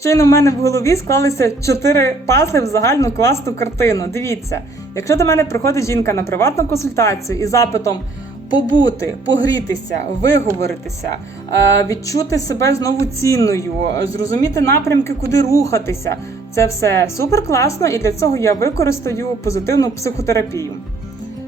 Щойно в мене в голові склалися чотири пазли в загальну класну картину. Дивіться, якщо до мене приходить жінка на приватну консультацію із запитом побути, погрітися, виговоритися, е, відчути себе знову цінною, зрозуміти напрямки, куди рухатися, це все супер класно, і для цього я використаю позитивну психотерапію.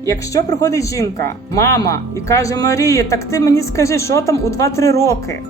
Якщо приходить жінка, мама, і каже: Марія, так ти мені скажи, що там у 2-3 роки.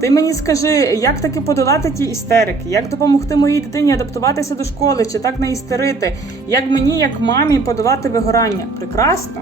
Ти мені скажи, як таки подолати ті істерики, як допомогти моїй дитині адаптуватися до школи, чи так не істерити, як мені, як мамі, подолати вигорання? Прекрасно.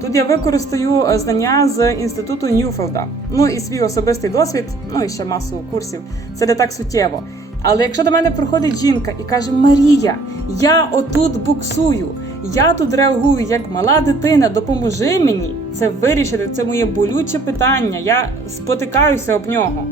Тут я використаю е, знання з інституту Ньюфелда, ну і свій особистий досвід, ну і ще масу курсів. Це не так суттєво. Але якщо до мене приходить жінка і каже: Марія, я отут буксую, я тут реагую як мала дитина, допоможи мені це вирішити. Це моє болюче питання. Я спотикаюся об нього.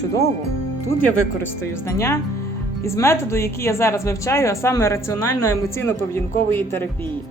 Чудово! Тут я використаю знання із методу, який я зараз вивчаю, а саме раціонально-емоційно-поведінкової терапії.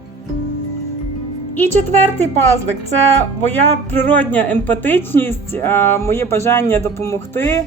І четвертий пазлик це моя природня емпатичність, моє бажання допомогти.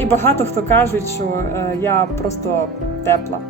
І багато хто кажуть, що е, я просто тепла.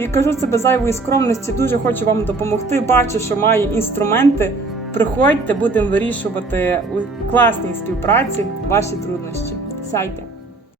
І кажу це без зайвої скромності. Дуже хочу вам допомогти. Бачу, що маю інструменти. Приходьте, будемо вирішувати у класній співпраці ваші труднощі. Сяйте!